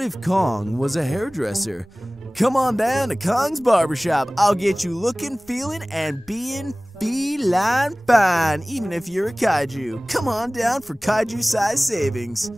What if Kong was a hairdresser? Come on down to Kong's Barbershop. I'll get you looking, feeling, and being feline fine, even if you're a kaiju. Come on down for kaiju size savings.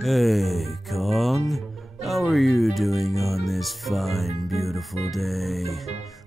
Hey, Kong. How are you doing on this fine, beautiful day?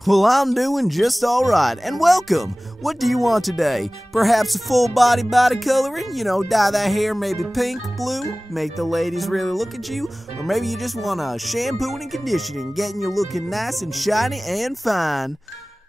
Well, I'm doing just alright, and welcome! What do you want today? Perhaps a full body body coloring? You know, dye that hair maybe pink, blue, make the ladies really look at you? Or maybe you just want a shampooing and conditioning, getting you looking nice and shiny and fine.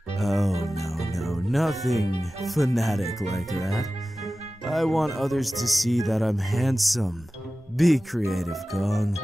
Oh, no, no, nothing fanatic like that. I want others to see that I'm handsome. Be creative, Kong.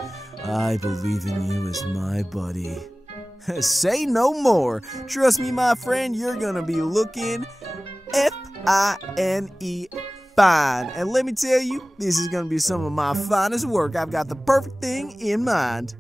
I believe in you as my buddy. Say no more. Trust me, my friend, you're gonna be looking F I N E fine. And let me tell you, this is gonna be some of my finest work. I've got the perfect thing in mind.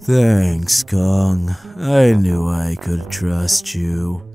Thanks, Kong. I knew I could trust you.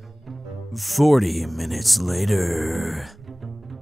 40 minutes later.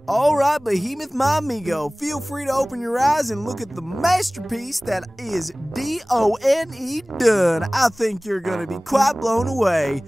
Alright, Behemoth my amigo, feel free to open your eyes and look at the masterpiece that is D-O-N-E done. I think you're gonna be quite blown away.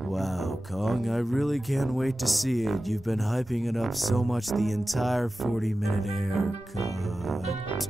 Wow, Kong, I really can't wait to see it. You've been hyping it up so much the entire 40 minute haircut.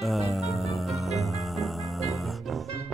Uh.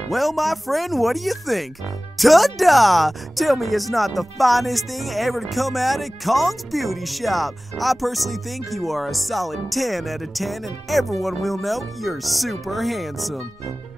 Well, my friend, what do you think? Ta-da! Tell me it's not the finest thing ever to come out of Kong's Beauty Shop. I personally think you are a solid 10 out of 10, and everyone will know you're super handsome.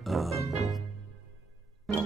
Um, uh,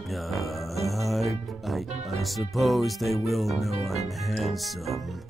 I, I, I suppose they will know I'm handsome.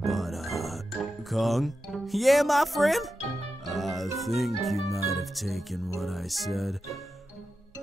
But, uh, Kong? Yeah, my friend? I think you might have taken what I said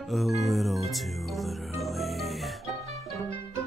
a little too literally.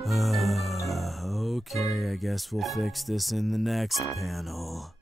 Uh, okay, I guess we'll fix this in the next panel.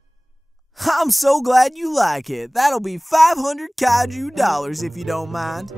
I'm so glad you like it. That'll be 500 kaiju dollars if you don't mind.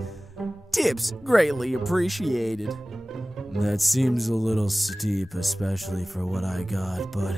Tips greatly appreciated. That seems a little steep, especially for what I got, but.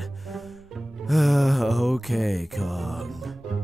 Uh, okay, Kong.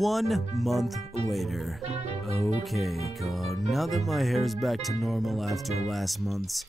One month later. Okay, Kong, now that my hair's back to normal after last month's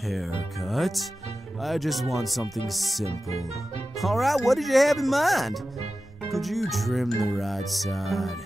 haircut, I just want something simple. Alright, what did you have in mind? Could you trim the right side?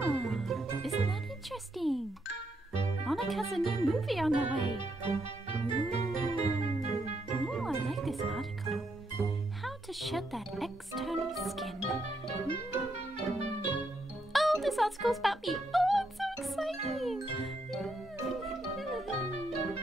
Oh, isn't that interesting? Monica has a new movie on the way. External skin. Mm. Oh, this article's about me. Oh, it's so exciting. Mm.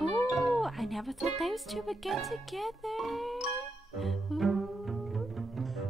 Oh, I never thought those two would get together.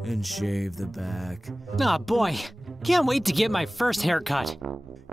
And shave the back. Oh boy, can't wait to get my first haircut.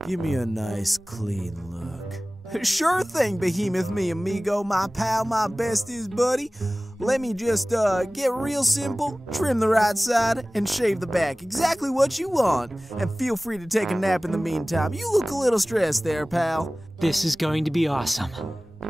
Give me a nice clean look. Sure thing, Behemoth me amigo, my pal, my besties buddy. Let me just uh, get real simple, trim the right side, and shave the back. Exactly what you want. And feel free to take a nap in the meantime. You look a little stressed there, pal. This is going to be awesome.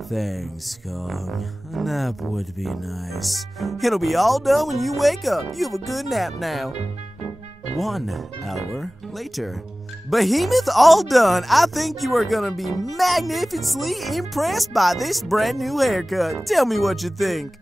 Thanks, Kong. A nap would be nice. It'll be all done when you wake up. You have a good nap now. One hour later. Behemoth, all done. I think you are gonna be magnificently impressed by this brand new haircut. Tell me what you think.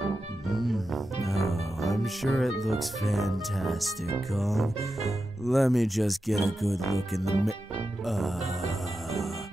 No, I'm sure it looks fantastic, Kong. Let me just get a good look in the mi- uh...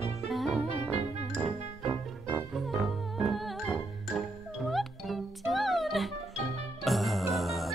Uh,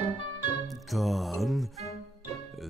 Kong,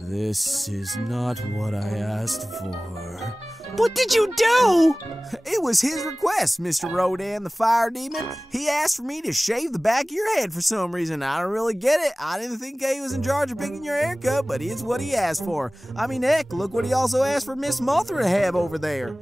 this is not what I asked for. What did you do? It was his request, Mr. Rodan, the fire demon. He asked for me to shave the back of your head for some reason. I don't really get it. I didn't think he was in charge of picking your haircut, but it's what he asked for. I mean, heck, look what he also asked for Miss Mothra to have over there.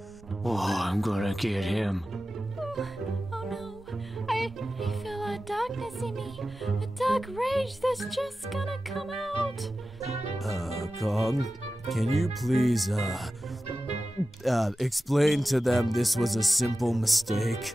Oh, I'm gonna get him. Oh, oh no. I, I feel a darkness in me. A dark rage that's just gonna come out. Uh, Kong, can you please, uh, uh, explain to them this was a simple mistake.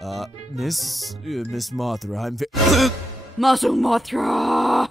Uh, Miss, uh, Miss Mothra, I'm Muscle Mothra!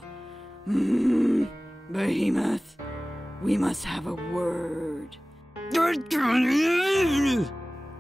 Hmm, Behemoth, we must have a word.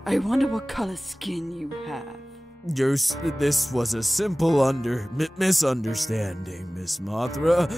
I wonder what color skin you have. Your, this was a simple under mi- misunderstanding, Miss Mothra.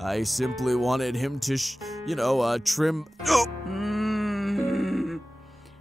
I simply wanted him to, sh- you know, uh, trim. Oh, Hmm.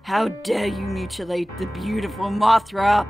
How dare you mutilate the beautiful Mothra?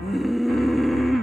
Hmm.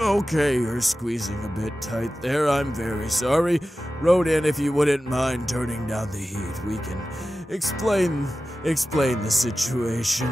okay, you're squeezing a bit tight there. I'm very sorry. Rodan, if you wouldn't mind turning down the heat, we can explain explain the situation.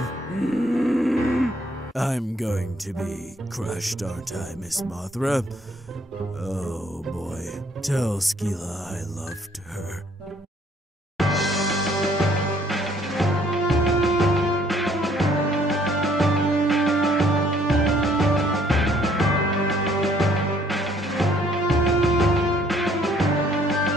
I'm going to be crushed, aren't I, Miss Mothra? Oh boy, tell Skila I loved her.